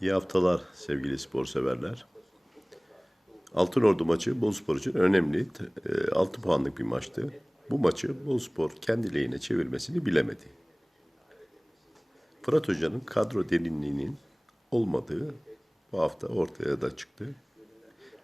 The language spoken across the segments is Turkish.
İyi haftalar sevgili spor severler. Altınordu maçı Bozspor için önemli. E, 6 puanlık bir maçtı. Bu maçı Bozspor kendi lehine çevirmesini bilemedi. Fırat Hoca'nın kadro derinliğinin olmadığı bu hafta ortaya da çıktı.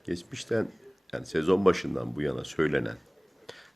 Geçmişten yani sezon başından bu yana söylenen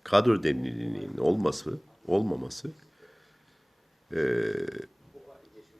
kadro derinliğinin olması, olmaması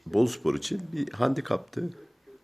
Boluspor için bir handikaptı.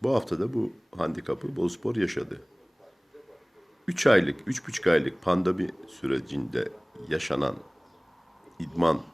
Bu hafta da bu handikapı Boluspor yaşadı. 3 aylık, 3,5 aylık pandemi sürecinde yaşanan idmanlar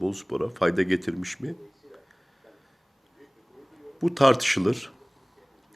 Boluspor'a fayda getirmiş mi? Bu tartışılır.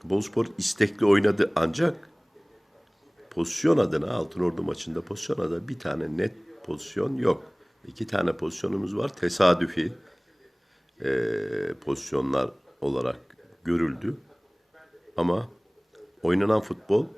Boluspor istekli oynadı ancak pozisyon adına Altınordu maçında pozisyon adına bir tane net pozisyon yok. İki tane pozisyonumuz var. Tesadüfi eee, pozisyonlar olarak görüldü. Ama oynanan futbol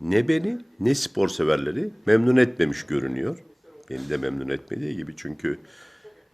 ne beni ne spor severleri memnun etmemiş görünüyor. Beni de memnun etmediği gibi çünkü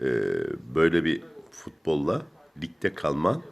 eee, böyle bir futbolla ligde kalman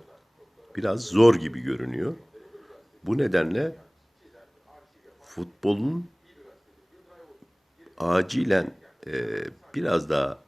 biraz zor gibi görünüyor. Bu nedenle futbolun acilen e, biraz daha e,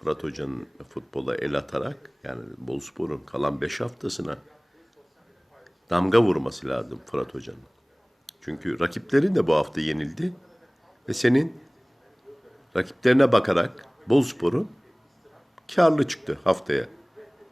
Fırat Hoca'nın futbola el atarak yani Boluspor'un kalan 5 haftasına damga vurması lazım Fırat Hoca'nın. Çünkü rakiplerin de bu hafta yenildi ve senin rakiplerine bakarak Boluspor'un karlı çıktı haftaya.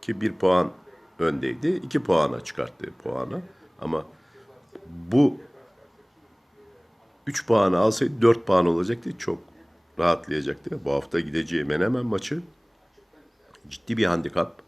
Ki bir puan öndeydi. iki puana çıkarttı puanı. Ama bu 3 puanı alsaydı 4 puan olacaktı. Çok rahatlayacaktı. Bu hafta gideceği Menemen maçı ciddi bir handikap.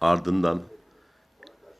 Ardından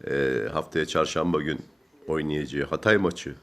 e, haftaya çarşamba gün oynayacağı Hatay maçı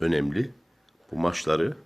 önemli. Bu maçları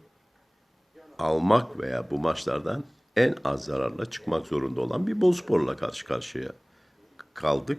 almak veya bu maçlardan en az zararla çıkmak zorunda olan bir Bozspor'la karşı karşıya kaldık.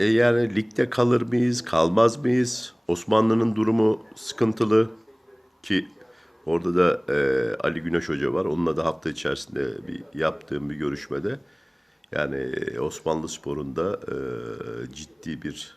E yani ligde kalır mıyız, kalmaz mıyız? Osmanlı'nın durumu sıkıntılı ki orada da e, Ali Güneş Hoca var. Onunla da hafta içerisinde bir yaptığım bir görüşmede yani e, Osmanlı Spor'unda e, ciddi bir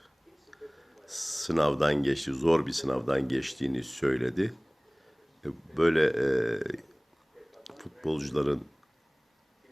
sınavdan geçti, zor bir sınavdan geçtiğini söyledi. E, Böyle e, futbolcuların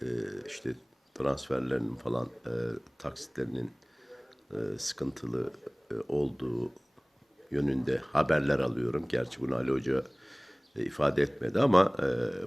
e, işte transferlerinin falan e, taksitlerinin e, sıkıntılı e, olduğu yönünde haberler alıyorum. Gerçi bunu Ali Hoca ifade etmedi ama e,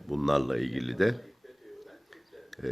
bunlarla ilgili de e,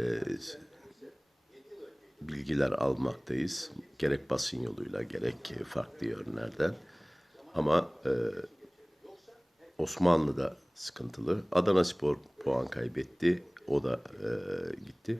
bilgiler almaktayız. Gerek basın yoluyla gerek farklı yönlerden. Ama e, Osmanlı'da sıkıntılı. Adana Spor puan kaybetti. O da e, gitti.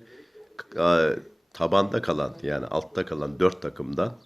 K- tabanda kalan yani altta kalan dört takımdan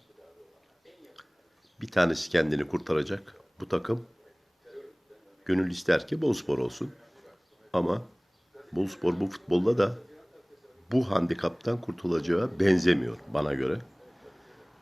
bir tanesi kendini kurtaracak. Bu takım gönül ister ki Boluspor olsun. Ama Boluspor bu futbolda da bu handikaptan kurtulacağı benzemiyor bana göre.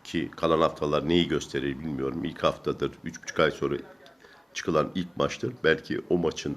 Ki kalan haftalar neyi gösterir bilmiyorum. İlk haftadır, üç buçuk ay sonra çıkılan ilk maçtır. Belki o maçın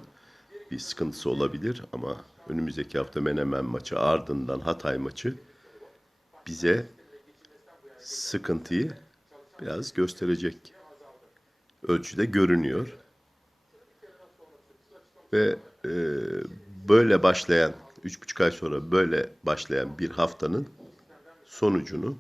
bir sıkıntısı olabilir ama önümüzdeki hafta Menemen maçı ardından Hatay maçı bize sıkıntıyı biraz gösterecek ölçüde görünüyor. Ve e, böyle başlayan, üç buçuk ay sonra böyle başlayan bir haftanın sonucunu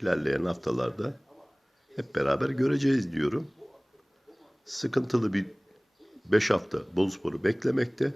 ilerleyen haftalarda hep beraber göreceğiz diyorum. Sıkıntılı bir beş hafta Boluspor'u beklemekte.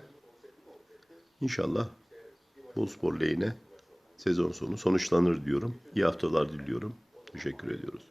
İnşallah Boluspor lehine sezon sonu sonuçlanır diyorum. İyi haftalar diliyorum. Teşekkür ediyoruz.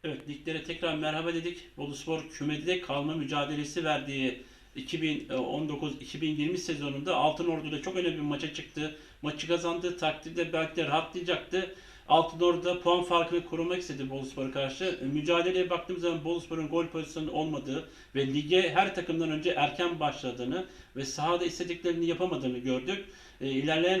Evet, liglere tekrar merhaba dedik. Boluspor kümede kalma mücadelesi verdiği 2019-2020 sezonunda Altınordu'da çok önemli bir maça çıktı. Maçı kazandığı takdirde belki de rahatlayacaktı. Altınordu'da puan farkını korumak istedi Boluspor'a karşı. E, Mücadeleye baktığımız zaman Boluspor'un gol pozisyonu olmadığı ve lige her takımdan önce erken başladığını ve sahada istediklerini yapamadığını gördük. E, ilerleyen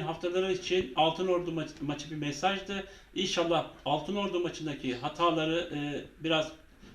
haftalar için Altınordu maç, maçı bir mesajdı. İnşallah Altınordu maçındaki hataları e, biraz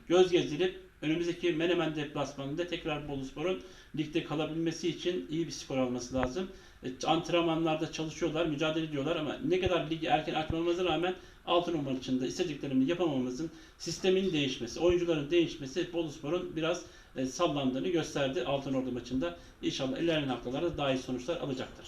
göz gezdirip önümüzdeki Menemen deplasmanında tekrar Boluspor'un ligde kalabilmesi için iyi bir skor alması lazım. E, Antrenmanlarda çalışıyorlar, mücadele ediyorlar ama ne kadar ligi erken açmamıza rağmen Altınoluk maçında istediklerini yapamamızın sistemin değişmesi, oyuncuların değişmesi Boluspor'un biraz e, sallandığını gösterdi Altınordu maçında. İnşallah ilerleyen haftalarda daha iyi sonuçlar alacaktır.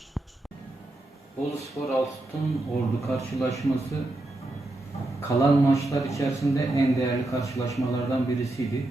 Boluspor Altın Ordu karşılaşması kalan maçlar içerisinde en değerli karşılaşmalardan birisiydi.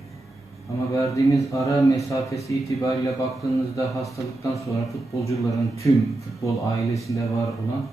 Ama verdiğimiz ara mesafesi itibariyle baktığınızda hastalıktan sonra futbolcuların tüm futbol ailesinde var olan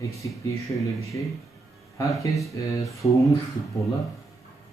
eksikliği şöyle bir şey. Herkes e, soğumuş futbola,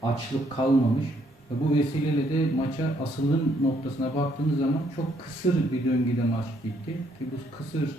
açlık kalmamış ve bu vesileyle de maça asılım noktasına baktığınız zaman çok kısır bir döngüde maç gitti. Ki bu kısır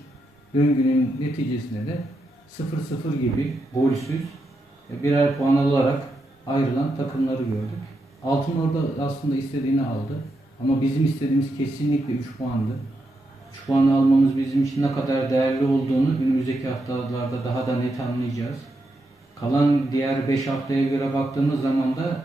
döngünün neticesinde de 0-0 gibi golsüz ve birer puan alarak ayrılan takımları gördük. Altın orada aslında istediğini aldı. Ama bizim istediğimiz kesinlikle 3 puandı. 3 puanı almamız bizim için ne kadar değerli olduğunu önümüzdeki haftalarda daha da net anlayacağız. Kalan diğer 5 haftaya göre baktığımız zaman da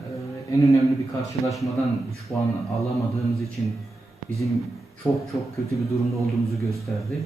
e, en önemli bir karşılaşmadan 3 puan alamadığımız için bizim çok çok kötü bir durumda olduğumuzu gösterdi.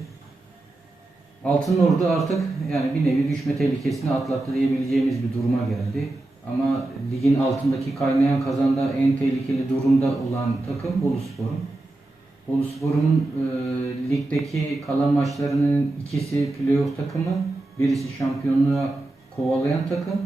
Altın Ordu artık yani bir nevi düşme tehlikesini atlattı diyebileceğimiz bir duruma geldi. Ama ligin altındaki kaynayan kazanda en tehlikeli durumda olan takım Boluspor'un. Boluspor'un e, ligdeki kalan maçlarının ikisi playoff takımı, birisi şampiyonluğa kovalayan takım.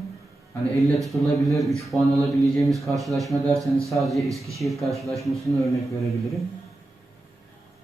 Hani elle tutulabilir 3 puan alabileceğimiz karşılaşma derseniz sadece Eskişehir karşılaşmasını örnek verebilirim.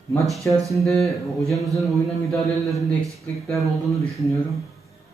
Maç içerisinde hocamızın oyuna müdahalelerinde eksiklikler olduğunu düşünüyorum.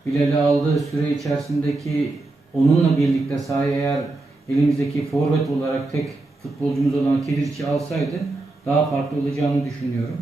Bilal'i aldığı süre içerisindeki onunla birlikte sahaya eğer elimizdeki forvet olarak tek futbolcumuz olan Kidirç'i alsaydı daha farklı olacağını düşünüyorum.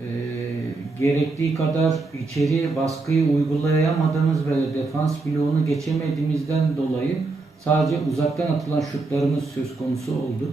Ee, gerektiği kadar içeri baskıyı uygulayamadığımız ve defans bloğunu geçemediğimizden dolayı sadece uzaktan atılan şutlarımız söz konusu oldu.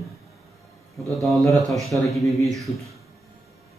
O da dağlara taşlara gibi bir şut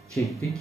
çektik.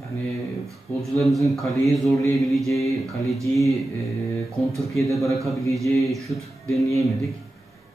Yani futbolcularımızın kaleyi zorlayabileceği, kaleciyi e, kontrpiyede bırakabileceği şut deneyemedik.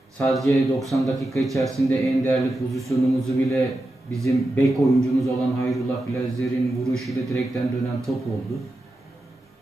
Sadece 90 dakika içerisinde en değerli pozisyonumuzu bile bizim bek oyuncumuz olan Hayrullah Bilazer'in vuruşuyla direkten dönen top oldu.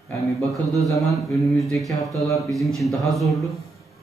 Yani bakıldığı zaman önümüzdeki haftalar bizim için daha zorlu.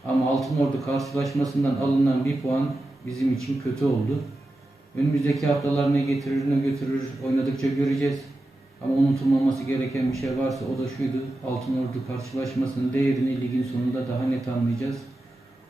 Ama Altınordu karşılaşmasından alınan bir puan bizim için kötü oldu. Önümüzdeki haftalar ne getirir ne götürür oynadıkça göreceğiz. Ama unutulmaması gereken bir şey varsa o da şuydu. Altınordu karşılaşmasının değerini ligin sonunda daha net anlayacağız.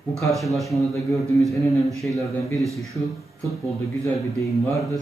Bu karşılaşmada da gördüğümüz en önemli şeylerden birisi şu. Futbolda güzel bir deyim vardır.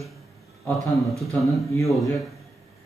Atanla tutanın iyi olacak.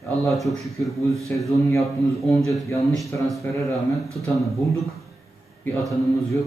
Allah'a çok şükür bu sezonun yaptığımız onca yanlış transfere rağmen tutanı bulduk. Bir atanımız yok.